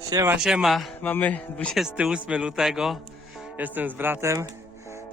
Siema, siema. Mamy 28 lutego. Jestem z bratem.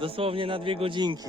Dosłownie na dwie godzinki.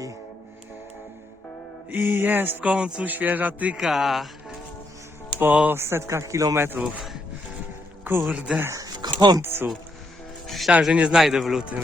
I jest w końcu świeża tyka. Po setkach kilometrów. Kurde, w końcu. Myślałem, że nie znajdę w lutym.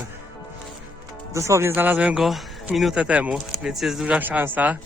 Dosłownie znalazłem go minutę temu, więc jest duża szansa,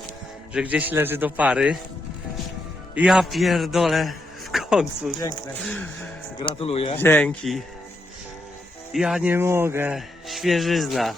że gdzieś leży do pary. Ja pierdolę końcu. Piękne. Gratuluję. Dzięki. Ja nie mogę. Świeżyzna.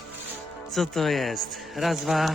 Co to jest? Raz, dwa,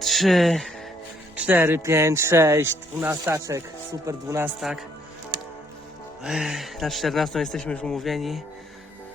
trzy, cztery, pięć, sześć. Dwunastaczek. Super dwunastak. Ech, Na czternastą jesteśmy już umówieni.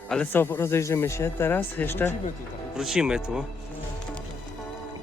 Ale co, rozejrzymy się teraz jeszcze? Wrócimy tutaj. Wrócimy tu.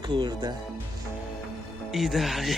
Kurde. Idealnie.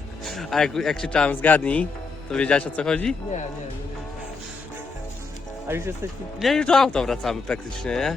A jak, jak krzyczałem zgadnij, to wiedziałeś o co chodzi? Nie, nie, nie. A już jesteśmy. Nie, już do auta wracamy praktycznie, nie?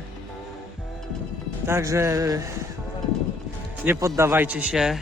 Także nie poddawajcie się,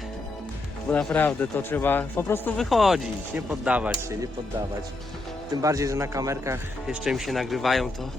bo naprawdę to trzeba po prostu wychodzić, nie poddawać się, nie poddawać. Tym bardziej, że na kamerkach jeszcze im się nagrywają, to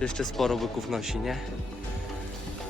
jeszcze sporo byków nosi, nie?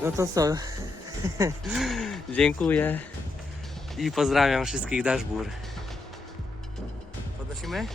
No to co? Dziękuję i pozdrawiam wszystkich dashbur. Podnosimy?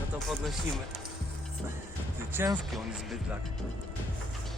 No to podnosimy. Ty, ciężki on jest bydlak.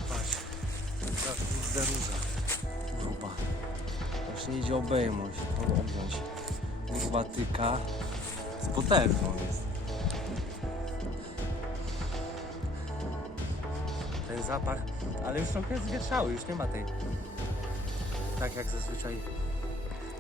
Patrz. Ta kurde róża. Gruba. Właśnie idzie obejmość. Objąć. Gruba tyka. Z potężną jest. Ten zapach, ale już trochę zwietrzały, już nie ma tej. Tak jak zazwyczaj.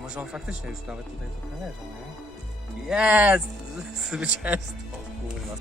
Może on faktycznie już nawet tutaj trochę leżał, nie? Jest! Zwycięstwo, kurwa.